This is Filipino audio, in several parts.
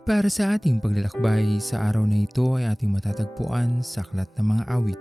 Para sa ating paglalakbay sa araw na ito ay ating matatagpuan sa Aklat ng Mga Awit,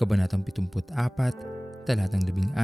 Kabanatang 74, Talatang 16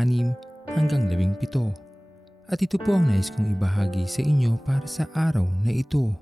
hanggang 17. At ito po ang nais kong ibahagi sa inyo para sa araw na ito.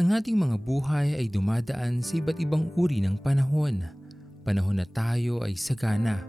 Ang ating mga buhay ay dumadaan sa iba't ibang uri ng panahon. Panahon na tayo ay sagana,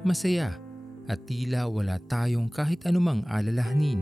masaya, at tila wala tayong kahit anumang alalahanin.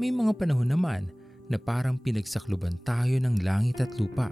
May mga panahon naman na parang pinagsakluban tayo ng langit at lupa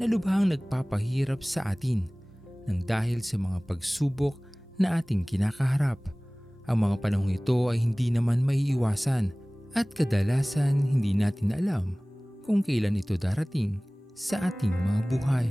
na lubhang nagpapahirap sa atin nang dahil sa mga pagsubok na ating kinakaharap. Ang mga panahong ito ay hindi naman maiiwasan at kadalasan hindi natin alam kung kailan ito darating sa ating mga buhay.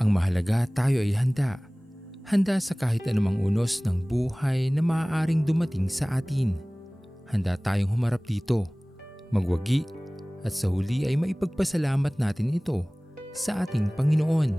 Ang mahalaga tayo ay handa. Handa sa kahit anumang unos ng buhay na maaaring dumating sa atin. Handa tayong humarap dito, magwagi at sa huli ay maipagpasalamat natin ito sa ating Panginoon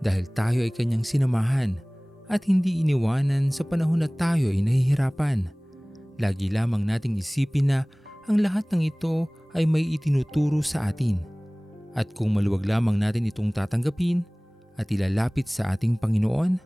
dahil tayo ay kanyang sinamahan at hindi iniwanan sa panahon na tayo ay nahihirapan. Lagi lamang nating isipin na ang lahat ng ito ay may itinuturo sa atin. At kung maluwag lamang natin itong tatanggapin at ilalapit sa ating Panginoon,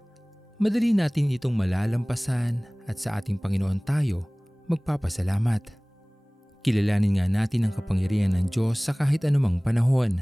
madali natin itong malalampasan at sa ating Panginoon tayo magpapasalamat. Kilalanin nga natin ang kapangyarihan ng Diyos sa kahit anumang panahon.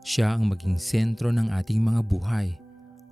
Siya ang maging sentro ng ating mga buhay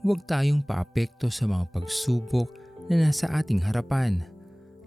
huwag tayong paapekto sa mga pagsubok na nasa ating harapan.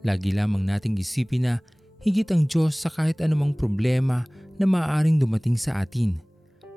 Lagi lamang nating isipin na higit ang Diyos sa kahit anumang problema na maaaring dumating sa atin.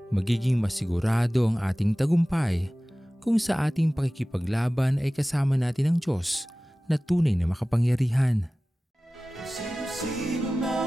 Magiging masigurado ang ating tagumpay kung sa ating pakikipaglaban ay kasama natin ang Diyos na tunay na makapangyarihan. Na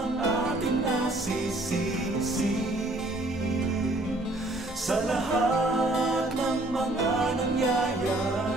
ang ating nasisisi sa lahat ng mga nangyayari.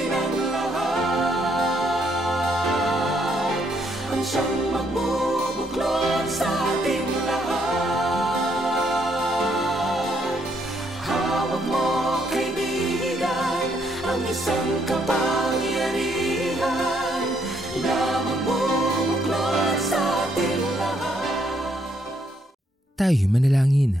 Tayo manalangin.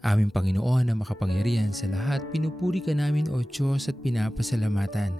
Aming Panginoon na makapangyarihan sa lahat, pinupuri ka namin o Diyos at pinapasalamatan.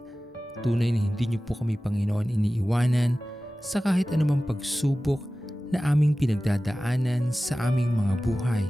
Tunay na hindi niyo po kami Panginoon iniiwanan sa kahit anumang pagsubok na aming pinagdadaanan sa aming mga buhay.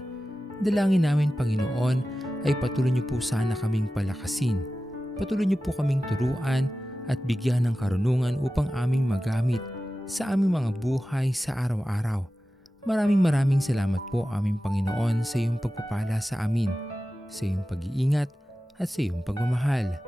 Dalangin namin Panginoon ay patuloy niyo po sana kaming palakasin. Patuloy niyo po kaming turuan at bigyan ng karunungan upang aming magamit sa aming mga buhay sa araw-araw. Maraming maraming salamat po aming Panginoon sa iyong pagpapala sa amin, sa iyong pag-iingat at sa iyong pagmamahal.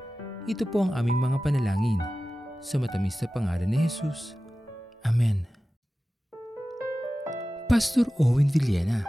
Ito po ang aming mga panalangin. Sa matamis na pangalan ni Jesus. Amen. Pastor Owen Villena,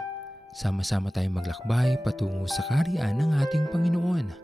sama-sama tayong maglakbay patungo sa kariyan ng ating Panginoon.